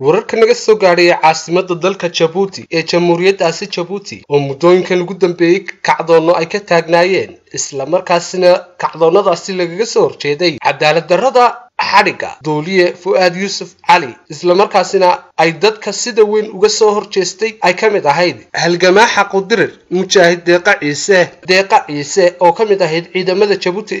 wararka naga soo gaadhaya caasimada dalka jabuuti ee jamhuuriyaddaasi jabuuti oo muddooyinkan ugu dambeeyey kacdoonno ay ka taagnaayeen islamarkaasina kacdoonnadaasi lagaga soo horjeeday cadaalad darrada xadhigga duuliye fu-aad yuusuf cali islamarkaasina ay dadka sida weyn uga soo horjeestay ay ka mid ahayd halgamaa xaqudirir mujaahid deeqa ciise. Deeqa ciise oo ka mid ahayd ciidamada jabuuti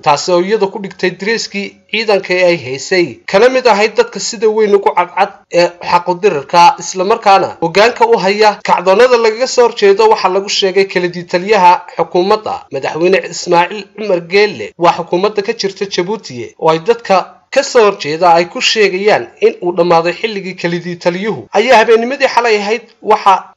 taasi oo iyada ku dhigtay dariiskii ciidanka ee ay haysay. Kana mid ahayd dadka sida weyn ugu cadcad ee xaqudirirka islamarkaana hoggaanka u haya kacdoonnada lagaga soo horjeedo waxaa lagu sheegay kaladiitaliyaha xukuumadda. Madaxweyne ismaaciil cumar geelle waa xukuumadda ka jirta jabuuti oo ay dadka ka soo horjeeda ay ku sheegayaan in uu dhammaaday xilligii kelidii taliyuhu. Ayaa habeennimadii xalay ahayd waxa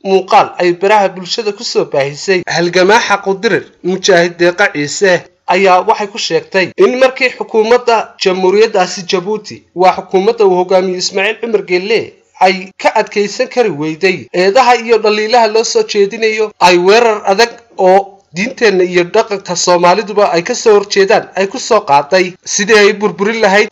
muuqaal ay baraha bulshada ku soo baahisay. Halgamaa xaqudirir mujaahid deeqa ciise ayaa waxay ku sheegtay in markii xukuumadda jamhuuriyaddaasi jabuuti waa xukuumadda uu hogaamiyey ismaaciil cumar geelle ay ka adkaysan kari weyday. Eedaha iyo dhaliilaha loo soo jeedinayo ay weerar adag oo diinteenna iyo dhaqanka soomaaliduba ay ka soo horjeedaan ay ku soo qaaday sidii ay burburin lahayd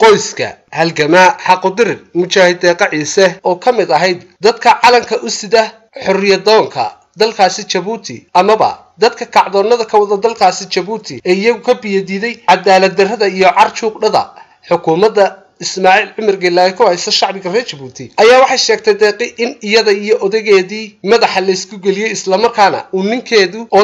qoyska. Halgamaa xaqudirir mujaahid deeqa ciise oo ka mid ahayd dadka calanka u sida xorriyadoonka dalkaasi jabuuti amaba dadka kacdoonnada ka wada dalkaasi jabuuti ee iyagu ka biyadiiday cadaalad darrada iyo carjuuqdhada xukuumadda ismaaciil cumar geelaaye ku haysta shacbiga reer jabuuti. Ayaa waxay sheegtay deeqi in iyada iyo odageedii madaxa laysku geliyey islamarkaana uu ninkeedu oo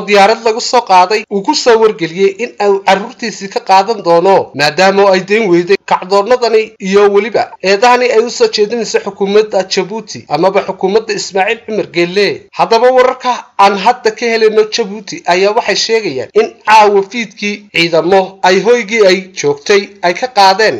diyaarad lagu soo qaaday uu ku soo wargeliyey in uu carruurtiisii ka qaadan doono maadaama ay dayn weyday kacdoonnadani iyo weliba eedahani ay u soo jeedinaysa xukuumadda jabuuti amaba xukuumadda ismaaciil cumar geelle haddaba wararka aan hadda ka helayno jabuuti ayaa waxay sheegayaan in caawa fiidkii ciidamo ay hoygii ay joogtay ay ka qaadeen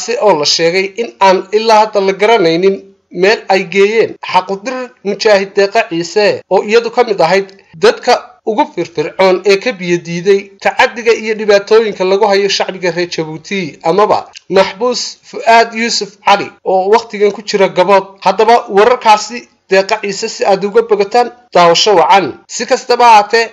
ciidamadaasi oo la sheegay in aan ilaa hadda la garanaynin meel ay geeyeen. Xaqudirir mujaahid deeqa ciise oo iyadu ka mid ahayd dadka ugu firfircoon ee ka biyadiiday tacadiga iyo dhibaatooyinka lagu hayo shacbiga reer jabuuti amaba maxbuus fu-aad yuusuf cali oo wakhtigan ku jira gabood. Haddaba wararkaasi deeqa ciise si aad uga bogataan daawasho wacan. Si kastaba ahaatee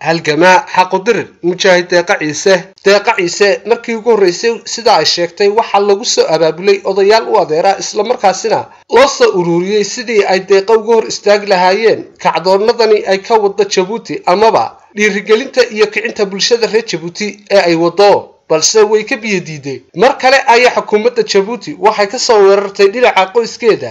halgamaa xaqudirir mujaahid deeqa ciise. Deeqa ciise markii ugu horreysay sidaa ay sheegtay waxaa lagu soo abaabulay odayaal u adeera islamarkaasina loo soo ururiyey sidii ay deeqa uga hor istaagi lahaayeen. Kacdoonnadani ay ka waddo jabuuti amaba dhiirigelinta iyo kicinta bulshada reer jabuuti ee ay waddo balse way ka biyadiideen mar kale ayaa xukuumadda jabuuti waxay ka soo weerartay dhinaca qoyskeeda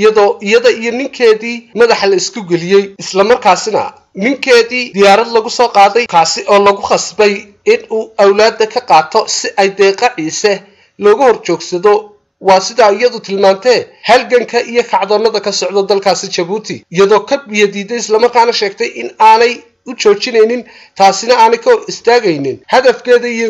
iyadoo iyada iyo ninkeedii madaxa la isku geliyey. Islamarkaasina ninkeedii diyaarad lagu soo qaaday kaasi oo lagu khasbay in uu awlaadda ka qaato si ay deeqa ciise looga hor joogsado waa sidaa iyadu tilmaantee halganka iyo kacdoonnada ka socda dalkaasi jabuuti iyadoo ka biyadiiday islamarkaana sheegtay in aanay u joojinaynin taasina aanay ka hor istaagaynin hadafkeeda iyo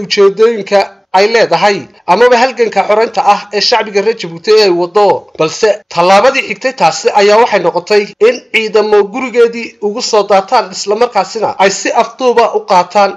ujeedooyinka ay leedahay amaba halganka xoreynta ah ee shacbiga reer jabuuti ee ay waddo balse tallaabadii xigtay taasi ayaa waxay noqotay. In ciidamo gurigeedii ugu soo daataan islamarkaasina ay si afduuba u qaataan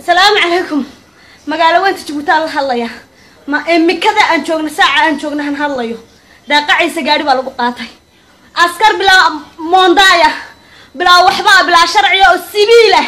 asalaamu calaykum magaalo jabuuti aan la hadlaya ma imikada aan joogna saaca aan joogna hadlayo daaqaciisa gaadhi baa lagu qaatay. Askar bilaa moondaaya bilaa waxbaa bilaa sharciya oo sibiilah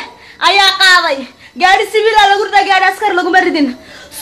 ayaa qaaday. Gaadhi sibiila lagu ridaa gaadhi askar laguma ridin.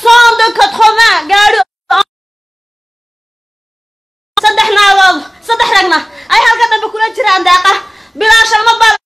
Sonde quatre-vingt gaadhi saddex naagood saddex ragna. Ay halka dambe kula jiraan daaqa. Bilaa shalma baa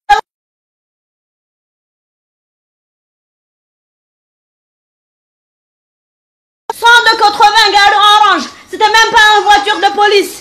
sonde quatre-vingt gaadhi orange. C'était même pas une voiture de police.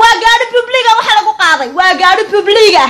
Waa gaadhi publiga waxa lagu qaaday. Waa gaadhi publiga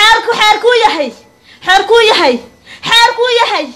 xeerku xeerkuu yahay xeerkuu yahay xeerkuu yahay.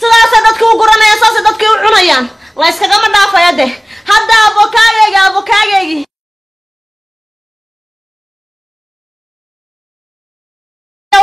Sidaasay dadka u guranayaan saasay dadkii u cunayaan. Layskagama dhaafaya deh. Hadda abokaageyga abokaageygi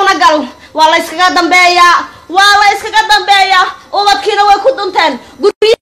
na gal waa la yskaga dambeeyaa. Waa la yskaga dambeeyaa. Ubadkiina way ku dunteen. Guryen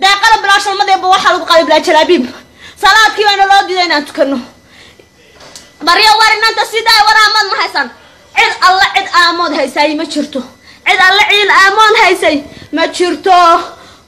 deeqana bilaa shalmadeeba waxaa lagu qaday bilaa jalaabiib salaadkii bayna loo diiday inaan tukano baryo war inanta sidaa waraamad ma haysan? Cid alle cid aamood haysay ma jirto. Cid alle ciid aamoon haysay ma jirto.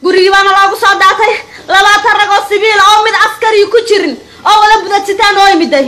Gurigii baana loogu soo daatay. Labaatan rag oo sibiila oo mid askari ku jirin oo wada budadsitaan oo imiday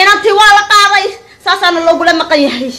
inantii waa la qaaday saasaana loogula maqan yahay.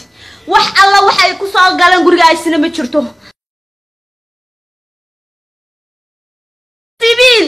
Wax alla waxay ku soo galeen guriga aysina ma jirto. Civil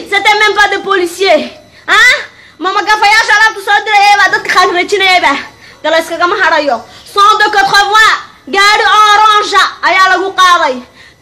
pas des policiers ah mama gafayaasha alaabta soo dirayay baa dadka khaanrajinayay baa dala iskagama hadhayo cent de quatre-vingts gaari orange ayaa lagu qaaday.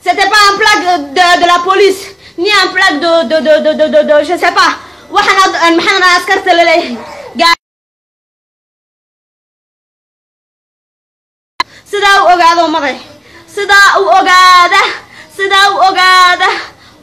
C'était pas un plaque de, de la police ni un plaque de de de de de, de, de je sais pas. Waxaan maxaan askarta la leeyahay sidaa u ogaado maday sidaa u ogaada sidaa u ogaada.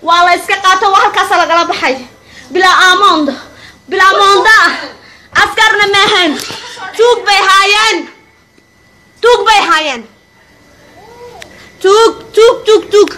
Waa la iska qaato halkaasa lagala baxay. Bilaa amond bilaa monda askarna maahan tuug bay haayeen tuug bay haayeen tuug tuug tuug tuug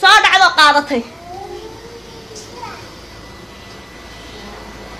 soo dhacdo qaadatay.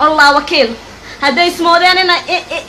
Allah wakiil. Hadday ismoodeen ina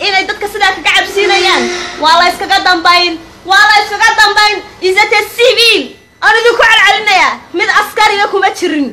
inay dadka sidaa kaga cabsiinayaan. Waa la yskaga dambayn. Waa la yskaga dambayn. Isate civil aan idinku celcelinayaa mid askariga kuma jirin.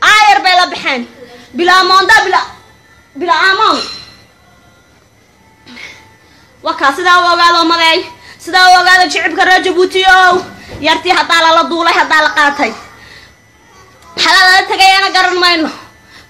Aayar bay la baxeen. Bilaa monda bila bilaa amon wakaa sidaa u ogaado madeey sidaa u ogaado jicibka reer jabuuti yartii haddaa lala duulay haddaa la qaatay. Lala tegayana garan mayno.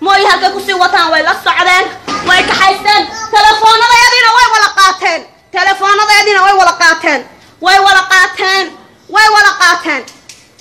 Mooy halkay ku sii wataan way la socdeen way kaxaysteen telefoonadayadiina way wala qaateen. Telefoonadayadiina way wala qaateen. Way wala qaateen. Way wala qaateen.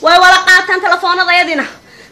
Way wala qaateen telefoonadayadiina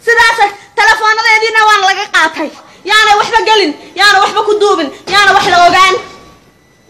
sidaas telefoonadayadiina waana laga qaatay yaanay waxba gelin yaana waxba ku duubin yaana wax la ogaan.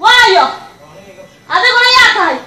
Waayo adiguna yaa tahay.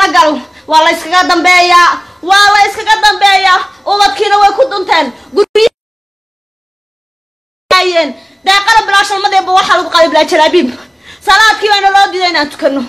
Na gal waa la yskaga dambeeyaa waa la yskaga dambeeyaa ubadkiina way ku dunteen. Guryen deeqada bilaashalmadeeba waxaa lagu qaday bilaa jalaabiib salaadkii bayna loo diiday inaan tukano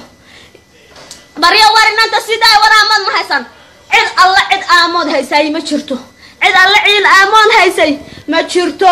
baryo war inanta sidaa waraamad ma haysan cid alle cid aamood haysay ma jirto cid alle ciil aamoon haysay. Ma jirto.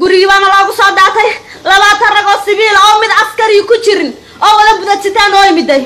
Gurigii baana loogu soo daatay. Labaatan ragoo sibiil oo mid askari ku jirin. Oo wada budadsitaan oo imiday.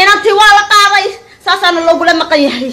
Inantii waa la qaaday saasaana loogula maqan yahay.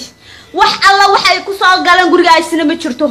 Wax alla waxay ku soo galeen guriga aysina ma jirto.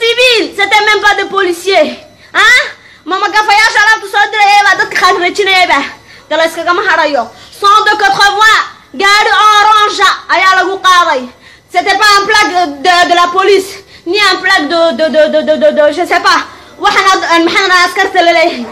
Civil c'était même pas des policiers ah mama gafayaasha alaabta soo dirayay baa dadka khaanrajinayay baa. Dala iskagama hadhayo cent de quatre-vingts gaari orange ayaa lagu qaaday c'était pas un plaque de, de la police ni un plaque de de de de de, de, je sais pas. Waxaan maxaan askarta la leeyahay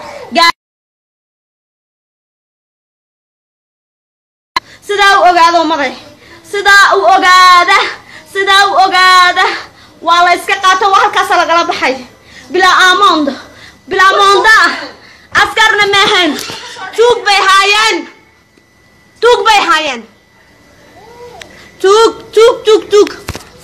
sidaa u ogaado maday sidaa u ogaada sidaa u ogaada. Waa la yska qaato waa halkaasa lagala baxay. Bilaa amond bilaa monda askarna maahan tuug bay haayeen. Tuug bay haayeen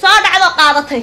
soo dhacdo qaadatay.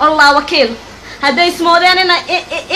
Allah wakiil. Hadday ismoodeen ina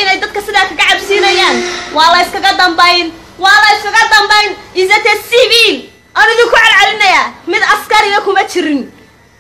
inay dadka sidaa kaga cabsiinayaan. Waa la yskaga dambayn waa la dambayn. Isate civil aan idinku celcelinayaa mid askariga kuma jirin.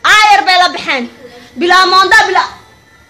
Aayar bay la baxeen. Bilaa monda bila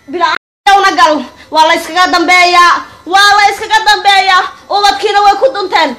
bilana gal waa la yskaga dambeeyaa waa la yskaga dambeeyaa. Ubadkiina way ku dunteen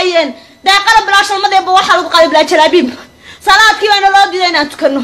guryen deeqada bilaashalmadeeba waxaa lagu qaday bilaa jalaabiib salaadkii bayna loo diiday inaan tukano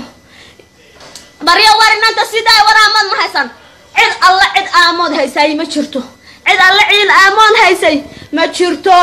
baryo war inanta sidaa waraamad ma haysan cid alle cid aamood haysay ma jirto. Cid alle ciil aamoon haysay ma jirto.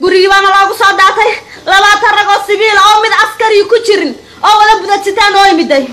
Gurigii baana loogu soo daatay. Labaatan ragoo sibiil oo mid askari ku jirin. Oo wada budadsitaan oo imiday.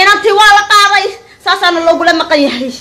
Inantii waa la qaaday. Saasaana loogula maqan yahay.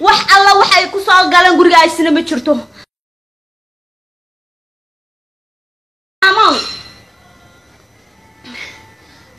Wax alla waxay ku soo galeen guriga aysina ma jirto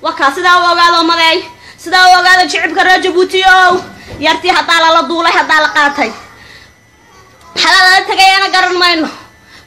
wakaa sidaa u ogaado madeey sidaa u ogaado jicibka reer jabuuti yartii haddaa lala duulay haddaa la qaatay. Lala tegayana garan mayno.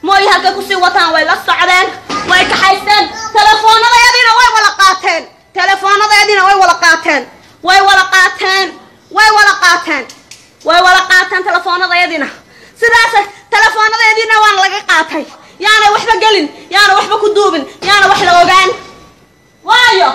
Mooy halkay ku sii wataan way la socdeen way kaxaysteen telefoonadayadiina way wala qaateen. Telefoonadayadiina way wala qaateen. Way wala qaateen. Way wala qaateen. Way wala qaateen telefoonadayadiina sidaas telefoonadayadiina waana laga qaatay. Yaanay waxba gelin yaana waxba ku duubin. Yaana wax la ogaan. Waayo!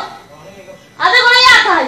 Adiguna yaa tahay.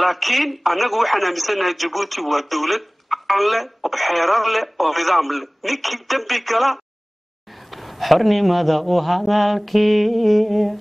Laakiin annagu waxaan aaminsanahay jabuuti waa dowlad aan leh oo xeerar leh oo nidaam leh. Ninkii dembi gala. Xornimada u hadalkii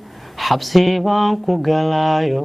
xabsi baan ku galaayo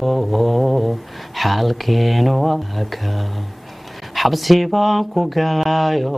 xaalkeenu waa ka. Xabsi baan ku galaayo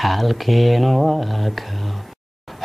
xaalkeenu waa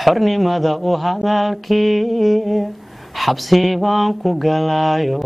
xornimada u hadalkii. Xabsi baan ku galaayo.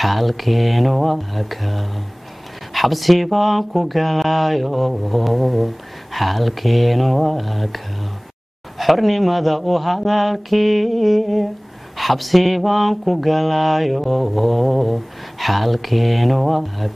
Xaalkeenu waa xabsi baan ku galaayo. Xaalkeenu waa xornimada u hadalkii. Xabsi baan ku galaayo. Xaalkeenu waa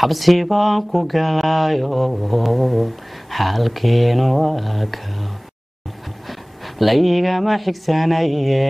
xabsi baan ku galaayo xaalkeenu waa laygama xigsanaye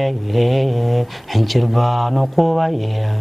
xinjir baanu qubaya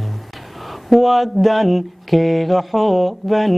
wadankayga xoogban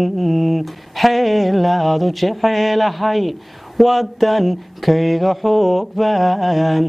xeelaadu jecelahay. Wadankayga xoogban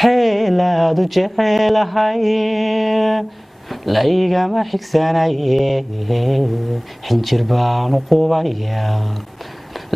xeelaadu jecelahay laygama xigsanaye xinjir baanu qubaya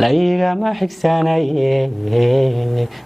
laygama xigsanaye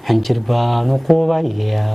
xinjir baanu qubaya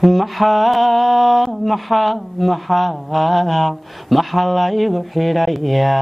maxaa maxaa maxaa laygu xidhaya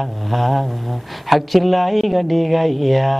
xag jir layga dhigaya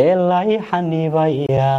ee lay xanibaya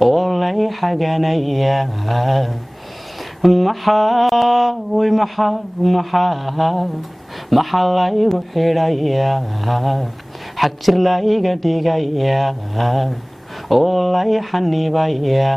oo lay xaganaya maxaa laygu xidhaya xag jir layga dhigaya oo lay xanibaya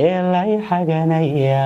ee lay xaganaya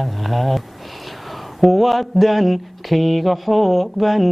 wadankayga xoogban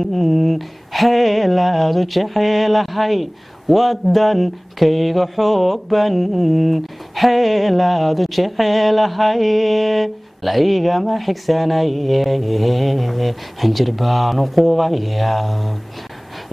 xeelaadu jecelahay wadankayga xoogban xeelaadu jecelahay laygama xigsanaye xinjir baanu qubaya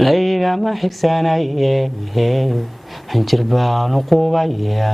laygama xigsanaye xinjir baanu qubaya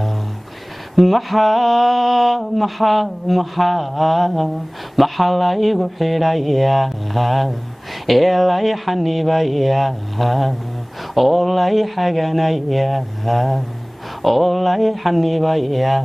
maxaa laygu xidhaya ee lay xanibaya oo lay xaganaya oo lay xanibaya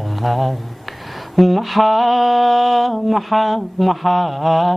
maxaa maxaa maxaa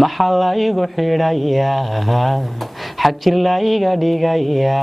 maxaa laygu xidhaya xag jir layga dhigaya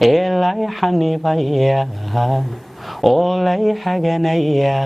ee lay xanibaya oo lay xaganaya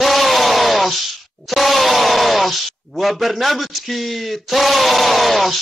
toos toos waa barnaamijkii toos.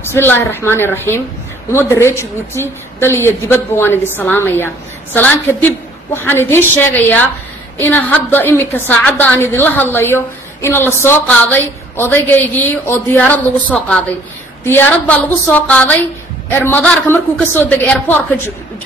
Bismi illaahi raxmaani iraxiim ummadda reer jabuuti dal iyo dibadba waan idin salaamayaa. Salaan kadib waxaan idiin sheegayaa ina hadda iminka saacadda aan idinla hadlayo ina la soo qaaday odaygaygii oo diyaarad lagu soo qaaday. Diyaarad baa lagu soo qaaday ermadaarka markuu ka soo degay airboortka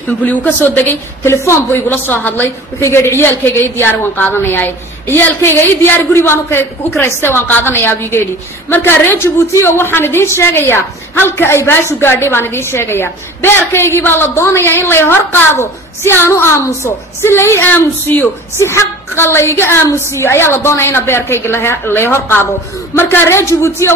xumbuli uu ka soo degay telefoon buu igula soo hadlay. Wuxuu iga yidhi ciyaalkayga ii diyaari waan qaadanayaa ciyaalkayga ii diyaari guri baan u karaystay waan qaadanayaa yidhi. Marka reer jabuutiyo waxaan idiin sheegayaa halka ay baashu gaadhay baan idiin sheegayaa beerkaygii baa la doonayaa in lay hor qaado si aan u aamuso si lai aamusiyo si xaqa layga aamusiyo ayaa la doonaya ina beerkayga lay hor qaado. Marka reer jabuutiyo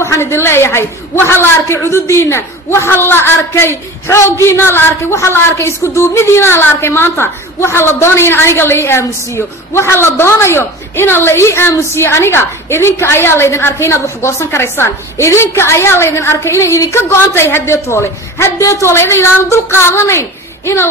waxaan idin leeyahay waxa la arkay cududiina waxa la arkay xooggiina la arkay waxa la arkay isku duubnidiina la arkay maanta waxa la doonaya in aniga la ii aamusiiyo waxa la doonayo ina la ii aamusiiyo aniga idinka ayaa laydin arkay inaad wax goosan karaysaan. Idinka ayaa laydin arkay inay idinka go-an tahay haddee toole. Haddee toole idaydaan dul qaadanayn ina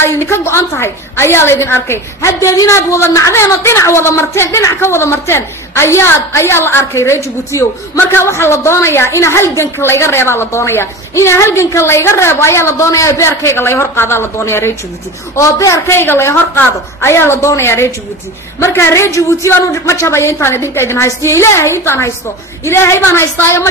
ay idinka go-an tahay ayaa laydin arkay. Haddeed inaad wada nacdeen oo dhinac wada marteen dhinac ka wada marteen ayaad ayaa la arkay reer jabuutiyow marka waxaa la doonayaa ina halganka layga reebaa la doonayaa. Ina halganka layga reebo ayaa la doonaya beerkayga lay hor qaadaa la doonaya reer jabuuti oo beerkayga lay hor qaado ayaa la doonayaa reer jabuuti marka reer jabuuti anu ma jabayo intaan idinka idin haysto. Iyo ilaahay intaan haysto. Ilaahay baan haystaayo ma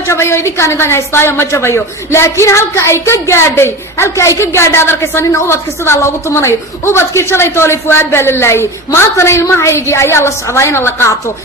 jabayo. Idinkaan idin haystaayo ma jabayo. Laakiin halka ay ka gaadhay halka ay ka gaadhay aad arkaysan ina ubadka sidaa loogu tumanayo. Ubadkii shalay toolay fuaad baa la laayay. Maantana ilmahaygii ayaa la socdaa ina la qaato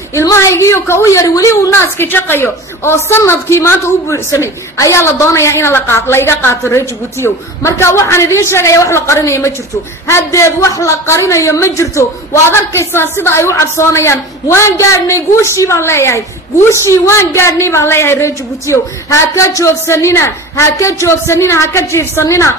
ilmahaygiiyo ka u yari weli uu naaska jaqayo. Oo sannadkii maanta u buuxsamay ayaa la doonayaa in layga qaato reer jabuutiyow marka waxaan idiin sheegaya wax la qarinayo ma jirto. Haddeed wax la qarinayo ma jirto. Waad arkaysaa sida ay u cabsoonayaan. Waan gaadhnay guushii baan leeyahay. Guushii waan gaadhnay baan leeyahay reer jabuutiyow ha ka joogsanina ha ka joogsanina ha ka jiifsanina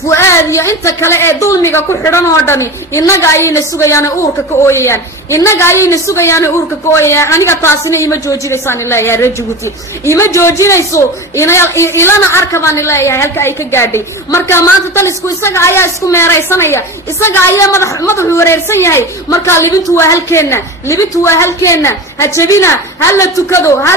fu-aad iyo inta kale ee dulmiga ku xidhan oo dhani innaga ayayna sugayaan ee uurka ka ooyayaan innaga ayayna sugayaan uurka ka ooyayaan aniga taasina ima joojinaysaan leeyahay reer ima joojinayso ilana arka baan leeyahay halka ay ka gaadhay. Marka maanta talisku isaga ayaa isku meeraysanaya. Isaga ayaa madax madaxu wareersan yahay. Marka libintu waa halkeenna libintu waa halkeenna. Ha jebina ha la tukado ha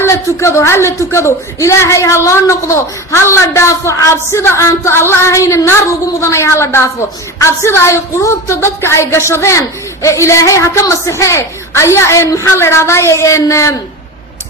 la tukado ha la tukado. Ilaahay ha loo noqdo ha la dhaafo. Cabsida aanta alla ahayna naar lagu mudanaya ha la dhaafo. Cabsida ay quluubta dadka ay gashadeen ee ilaahay ha ka masaxe ayaa maxaa la idhahdaa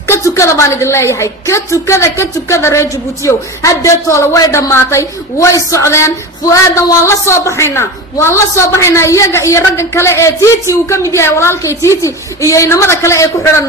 ka tukada baan idin leeyahay. Ka tukada ka tukada reer jabuutiyow haddeetoole way dhammaatay way socdeen. Fu-aadan waan la soo baxaynaa waan la soo baxaynaa iyaga iyo ragga kale ee titi uu ka mid yahay walaalkay titi iyo inamada kale ee ku xidhan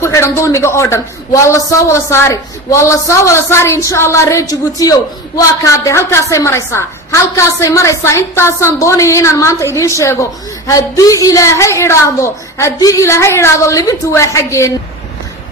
ku xidhan dulmiga oo dhan. Waa la soo wada saari. Waa la soo wada saari insha allah reer jabuutiyow waa kaade. Halkaasay maraysaa. Halkaasay maraysaa. Intaasaan doonaya inaan maanta idiin sheego. Haddii ilaahay idhaahdo haddii ilaahay idhaahdo libintu waa xaggeen.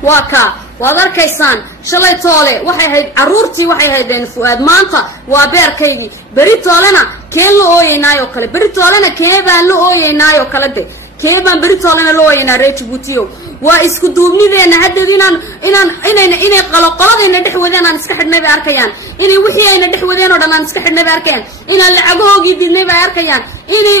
Waa kaa waad arkaysaan. Shalay toole waxay ahayd carruurtii waxay ahaydeen fu-aad. Maanta waa beerkaydii. Beri toolena keen la ooyeynaayoo kale. Beri toolena kee baan la ooyeynaayoo kale de. Kee baan beri toolena la ooyeynaa reer jabuutiyo waa isku duubnideena haddeed inaan inaan inayna inay qoloqoladayna dhex wadeen aan iska xidhnay bay arkayaan. Inay wixii ayna dhex wadeen oo dhan aan iska xidhnay bay arkayaan. Inaan lacagahoogii diidnay bay arkayaan. Inay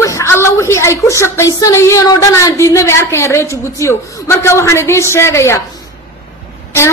wix alla wixii ay ku shaqaysanayeen oo dhan aan diidnay bay arkayaan reer jabuutiyo marka waxaan idiin sheegayaa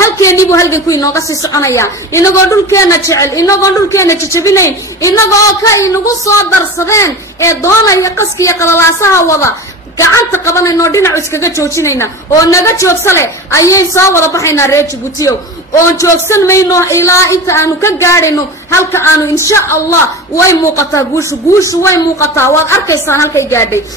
halkeennii buu halganku inooga sii soconayaa inagoo dhulkeenna jecel inagoon dhulkeenna jajabinayn inagoo ka inagu soo darsadeen ee doonaya qaska iyo qalalaasaha wada كعنت قبنا نودينا وسكجة جوتشينا ونجا جوتشلة أيه سوا ولا بحنا ريج بطيو ونجوتشن مينو إلى إنت أنو كجارينو هل كأنو إن شاء الله وين مقطع جوش جوش وين مقطع واركيسان هل كجاري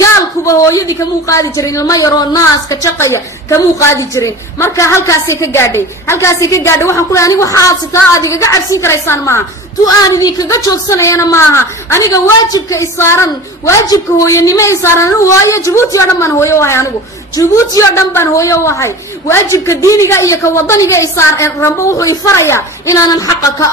قال كبهو يدي كمو قادي جرين الما يرون ناس كشقيه كمو قادي جرين مركا هل كاسيك جاري هل كاسيك جاري وحنا كلنا نقول حاصل تاعدي كجارسين كريسان معه tu aan idinkaga joogsanayana maaha. Aniga waajibka isaaran waajibka hooyanimo isaaran anigu hooyo jabuuti oo dhan baan hooyo wahay anigu jabuuti oo dhan baan hooyo wahay waajibka diiniga iyo ka wadaniga isaar rambo wuxuu ifarayaa inaanan xaqa ka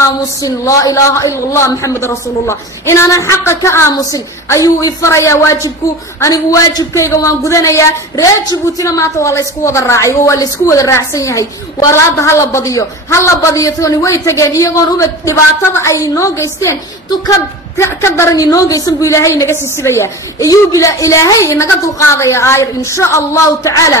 aamusin laa ilaaha ila allah maxamed rasuulullah. Inaanan xaqa ka aamusin ayuu ifarayaa waajibku. Anigu waajibkayga waan gudanayaa. Reer jabuutina maanta waa laysku wada raacay oo waa laysku wada raacsan yahay. Waraada ha la badiyo ha la badiyo toni way tageen iyagoon uba dhibaatada ay noo geysteen. Tuka ka daran inoo geysan buu ilaahay inaga sisibayaa iyuu ilaahay inaga dulqaadaya aayar insha allahu tacaala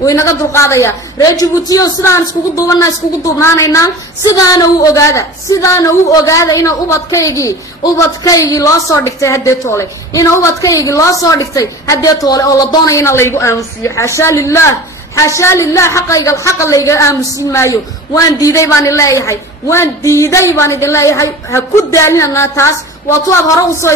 wuu inaga dulqaadayaa reer jabuutiyo sidaan iskugu duubana iskugu duubnaanaynaa sidaana u ogaada sidaana u ogaada ina ubadkaygii ubadkaygii loo soo dhigtay haddee toole. Ina ubadkaygii loo soo dhigtay haddee toole oo la doonaya ina laygu aamusiyo xaashaa lilah xaashaa lilah xaqayga xaqa layga aamusin maayo. Waan diiday baan idin leeyahay waan diiday baan idin leeyahay ha ku daalinana taas waa tu aad hore u soo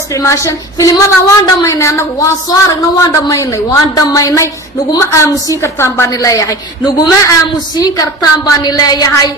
isticmaasheen filimadan waan dhammaynay annagu. Waan soo aragno waan dhammaynay. Waan dhammaynay. Naguma aamusiin kartaan baan i leeyahay naguma aamusiin kartaan baan i leeyahay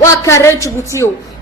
waa kaa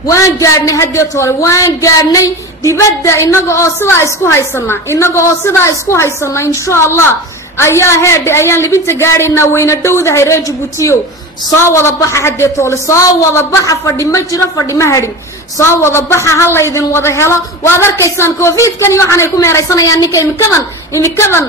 waan gaadhnay haddee toole waan gaadhnay dibadda inaga oo sidaa isku haysana inaga oo sidaa isku haysana insha allah ayaa heedhe ayaan libinta gaadhaynaa wayna dhowdahay reer jabuutiyow soo wada baxa haddee toole soo wada baxa fadhi ma jiro fadhi ma hadhin. Soo wada baxa ha laydin wada helo. Waad arkaysaan covidkan iyo waxaanay ku meeraysanayaan ninka imikadan imikadan.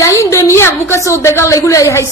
Yaindemiya buu ka soo dega laygu leeyahay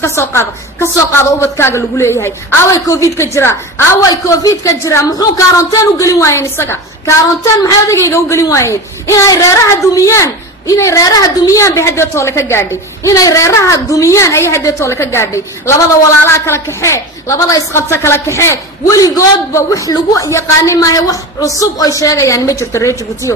ka soo qaada ka soo qaada ubadkaaga lagu leeyahay. Aaway covid ka jiraa aaway covid ka jiraa muxuu kaaronteen u gelin waayeen isaga? Kaaronteen maxay odagayga u gelin waayeen? Inay reeraha dumiyaan inay reeraha dumiyaan bay haddee toole ka gaadhay. Inay reeraha dumiyaan ayay haddee toole ka gaadhay. Labada walaalaha kala kaxee labada isqabta kala kaxee weligoodba wax lagu yaqaanay maaha wax cusub oy sheegayaan ma jirto reer jabuutiyo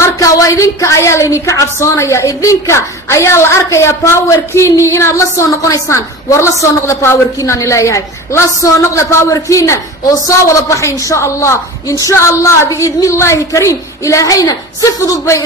marka waa idinka ayaa laydinka cabsoonaya idinka ayaa la arkayaa powerkiinii inaad la soo noqonaysaan. War la soo noqda powerkiinaan leeyahay la soo noqda powerkiina oo soo wada baxay insha allah insha allah biidni illaahi kariim. Ilaahayna si fudud bay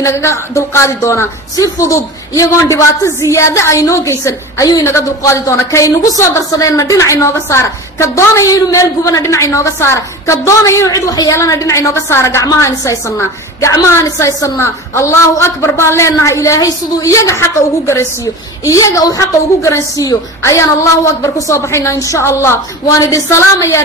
inagaga dulqaadi doonaa si fudud iyagoon dhibaato ziyaado ay noo geysan. Ayuu inaga dulqaadi doonaa. Ka inagu soo darsadeenna dhinac inooga saara? Ka doonaya inuu meel gubana dhinac inooga saara? Ka doonaya inuu cid wax yeelana dhinac inooga saara? Gacmahaan ishaysanaa gacmahaan ishaysanaa allahu akbar baan leenahay ilaahay siduu iyaga xaqa ugu garansiiyo. Iyaga uu xaqa ugu garansiiyo. Ayaan allahu akbar ku soo baxaynaa insha allah waan idin salaamayaa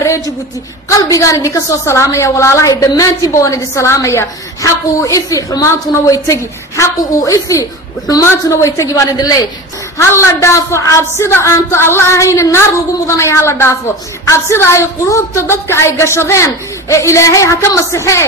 reer jabuuti qalbigaan idinka soo salaamaya walaalahay. Dhammaantiinba waan idin salaamayaa. Xaqu uu ifi xumaantuna way tegi. Xaqu uu ifi xumaantuna way tegi baan idin leeyahay ha la dhaafo cabsida aanta alla ahayna naar lagu mudanaya ha la dhaafo cabsida ay quluubta dadka ay gashadeen ee ilaahay ha ka masaxe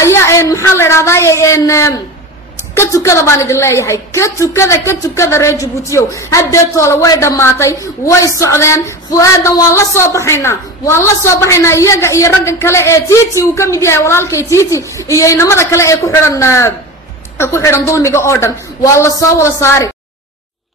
ayaa maxaa la idhahdaa ka tukada baan idin leeyahay ka tukada ka tukada reer jabuutiyow haddeetoole way dhammaatay way socdeen. Fu-aadan waan la soo baxaynaa waan la soo baxaynaa iyaga iyo ragga kale ee titi uu ka mid yahay walaalkay titi iyo inamada kale ee ku xidhan ku xidhan dulmiga oo dhan. Waa la wada saari.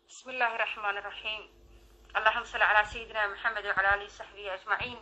Bismi illaahi raxmaani raxiim allahuma salli calaa sayidina maxamed wacala alihi saxbihi ajmaciin.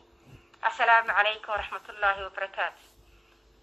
Assalaamu calaykum waraxmat ullaahi wabarakaatu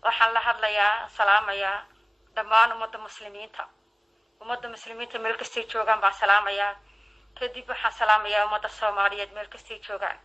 waxaan la hadlayaa salaamayaa dhammaan ummadda muslimiinta. Ummadda muslimiinta meel kastay joogaan baan salaamayaa. Kadib waxaan salaamayaa ummadda soomaaliyeed meel kastay joogaan.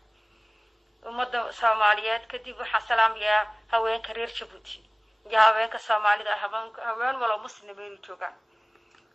Ummadda soomaaliyeed kadib waxaan salaamayaa haweenka reer jabuuti iyo haweenka soomaalida haween haween walo muslim meelu joogaan.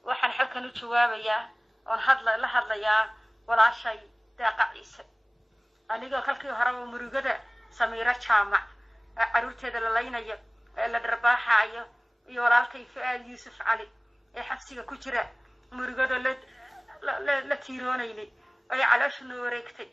Waxaan xalkan u jawaabayaa oon hadla la hadlayaa walaashay deeqa ciise. Anigoo kalkii horeba murugada samiiro jaamac ee caruurteeda la laynayo ee la dharbaaxaayo iyo walaalkay fu-aad yuusuf cali ee xabsiga ku jira murugada la tiiroonaynay ay calooshuna wareegtay.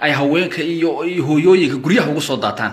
Ay haweenka iyo iyo hooyooyinka guryaha ugu soo daataan.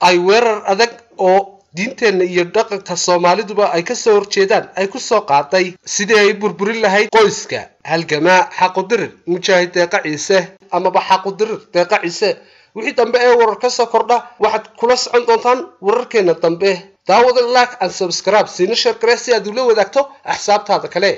Ay weerar adag oo diinteenna iyo dhaqanka soomaaliduba ay ka soo horjeedaan ay ku soo qaaday sidii ay burburin lahayd qoyska. Halgamaa xaqudirir mujaahid deeqa ciise amaba xaqudirir deeqa ciise. Wixii dambe ee warar ka soo kordha waxaad kula socon doontaan wararkeena dambe. Daawada like and subscribe siina sheer gare si aad ula wadaagto axsaabtaada kale